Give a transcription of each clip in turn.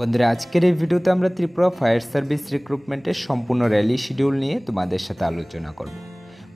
বন্ধুরা, আজকের এই ভিডিওতে আমরা ত্রিপুরা ফায়ার সার্ভিস রিক্রুটমেন্টের সম্পূর্ণ র্যালি শিডিউল নিয়ে তোমাদের সাথে আলোচনা করব।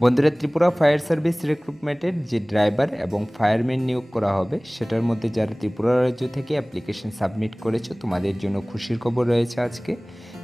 বন্ধুরা, ত্রিপুরা ফায়ার সার্ভিস রিক্রুটমেন্টের যে ড্রাইভার এবং ফায়ারম্যান নিয়োগ করা হবে, সেটার মধ্যে যারা ত্রিপুরা রাজ্য থেকে অ্যাপ্লিকেশন সাবমিট করেছ, তোমাদের জন্য খুশির খবর রয়েছে আজকে।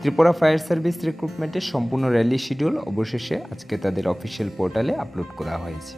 ত্রিপুরা ফায়ার সার্ভিস রিক্রুটমেন্টের সম্পূর্ণ র্যালি শিডিউল অবশেষে আজকে তাদের অফিসিয়াল পোর্টালে আপলোড করা হয়েছে।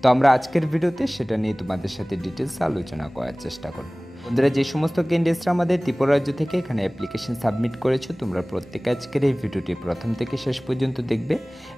তো আমরা আজকের ভিডিওতে সেটা নিয়ে তোমাদের সাথে ডিটেলস আলোচনা করার চেষ্টা করব। বন্ধুরা, যে সমস্ত ক্যান্ডিডেটসরা আমাদের ত্রিপুরা রাজ্য থেকে এখানে অ্যাপ্লিকেশন সাবমিট করেছ, তোমরা প্রত্যেকে আজকের এই ভিডিওটি প্রথম থেকে শেষ পর্যন্ত দেখবে।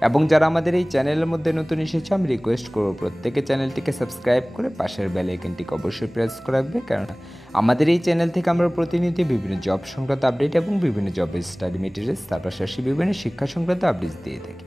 এবং যারা আমাদের এই চ্যানেলের মধ্যে নতুন এসেছ, আমি রিকোয়েস্ট করব প্রত্যেকে চ্যানেলটিকে সাবস্ক্রাইব করে পাশের বেল আইকনটিকে অবশ্যই প্রেস করে রাখবে। কারণ আমাদের এই চ্যানেল থেকে আমরা প্রতিনিধি বিভিন্ন জব সংক্রান্ত আপডেট এবং বিভিন্ন জবের স্টাডি মেটেরিয়ালস তার পাশাপাশি বিভিন্ন শিক্ষা সংক্রান্ত আপডেটস দিয়ে থাকি।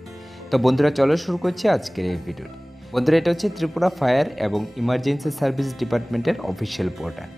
তো বন্ধুরা, চলো শুরু করছি আজকের এই ভিডিওটি বন্ধুরা, এটা হচ্ছে ত্রিপুরা ফায়ার এবং ইমার্জেন্সি সার্ভিস ডিপার্টমেন্টের অফিসিয়াল পোর্টাল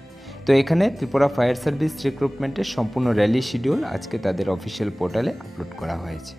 তো এখানে ত্রিপুরা ফায়ার সার্ভিস রিক্রুটমেন্টের সম্পূর্ণ র্যালি শিডিউল আজকে তাদের অফিসিয়াল পোর্টালে আপলোড করা হয়েছে।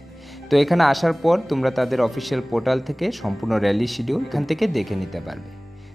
তো এখানে আসার পর তোমরা তাদের অফিসিয়াল পোর্টাল থেকে সম্পূর্ণ র্যালি শিডিউল এখান থেকে দেখে নিতে পারবে।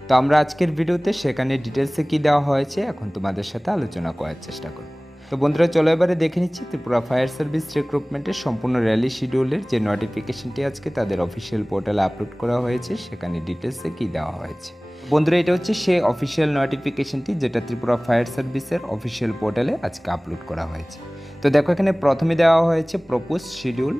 তো আমরা আজকের ভিডিওতে সেখানে ডিটেলসে কী দেওয়া হয়েছে এখন তোমাদের সাথে আলোচনা করার চেষ্টা করব। তো বন্ধুরা, চলো এবারে দেখে নিচ্ছি ত্রিপুরা ফায়ার সার্ভিস রিক্রুটমেন্টের সম্পূর্ণ র্যালি শিডিউলের যে নোটিফিকেশনটি আজকে তাদের অফিসিয়াল পোর্টালে আপলোড করা হয়েছে, সেখানে ডিটেলসে কী দেওয়া হয়েছে। বন্ধুরা, এটা হচ্ছে সেই অফিসিয়াল নোটিফিকেশনটি যেটা ত্রিপুরা ফায়ার সার্ভিসের অফিসিয়াল পোর্টালে আজকে আপলোড করা হয়েছে। তো দেখো, এখানে প্রথমে দেওয়া হয়েছে propose schedule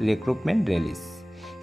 recruitment release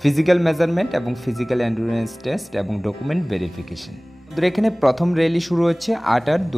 physical measurement এবং ফিজিক্যাল অ্যান্ডুরেন্স টেস্ট এবং ডকুমেন্ট ভেরিফিকেশন এখানে প্রথম র্যালি শুরু হচ্ছে আট আট দু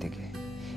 থেকে।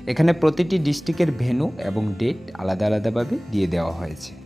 এখানে প্রতিটি ডিস্ট্রিক্টের ভেন্যু এবং ডেট আলাদা আলাদাভাবে দিয়ে দেওয়া হয়েছে।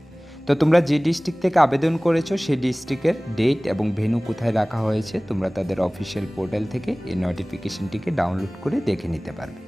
তো তোমরা যে ডিস্ট্রিক্ট থেকে আবেদন করেছ, সেই ডিস্ট্রিক্টের ডেট এবং ভেন্যু কোথায় রাখা হয়েছে, তোমরা তাদের অফিসিয়াল পোর্টাল থেকে এই নোটিফিকেশনটিকে ডাউনলোড করে দেখে নিতে পারবে।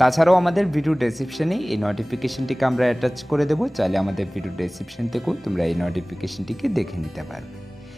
তাছাড়াও আমাদের ভিডিও ডেসক্রিপশনে এই নোটিফিকেশনটিকে আমরা অ্যাটাচ করে দেবো, চাইলে আমাদের ভিডিও ডেসক্রিপশন থেকেও তোমরা এই নোটিফিকেশনটিকে দেখে নিতে পারবে।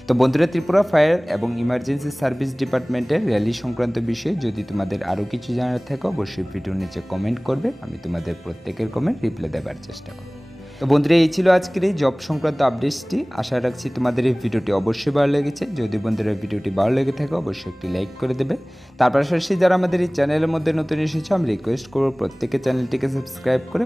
তো বন্ধুরা, ত্রিপুরা ফায়ার এবং ইমার্জেন্সি সার্ভিস ডিপার্টমেন্টের র্যালি সংক্রান্ত বিষয়ে যদি তোমাদের আরও কিছু জানার থাকে, অবশ্যই ভিডিওর নিচে কমেন্ট করবে, আমি তোমাদের প্রত্যেকের কমেন্ট রিপ্লাই দেওয়ার চেষ্টা করব। তো বন্ধুরা, এই ছিল আজকের এই জব সংক্রান্ত আপডেটসটি আশা রাখছি তোমাদের এই ভিডিওটি অবশ্যই ভালো লেগেছে। যদি বন্ধুরা ভিডিওটি ভালো লেগে থাকে, অবশ্যই একটি লাইক করে দেবে। তার পাশাপাশি যারা আমাদের এই চ্যানেলের মধ্যে নতুন এসেছে, আমি রিকোয়েস্ট করব প্রত্যেকে চ্যানেলটিকে সাবস্ক্রাইব করে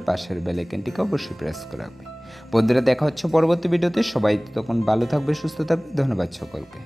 পাশের বেলাইকেনটিকে অবশ্যই প্রেস করে রাখবে। বন্ধুরা, দেখা হচ্ছে পরবর্তী ভিডিওতে সবাই তখন ভালো থাকবে, সুস্থ থাকবে। ধন্যবাদ সকলকে।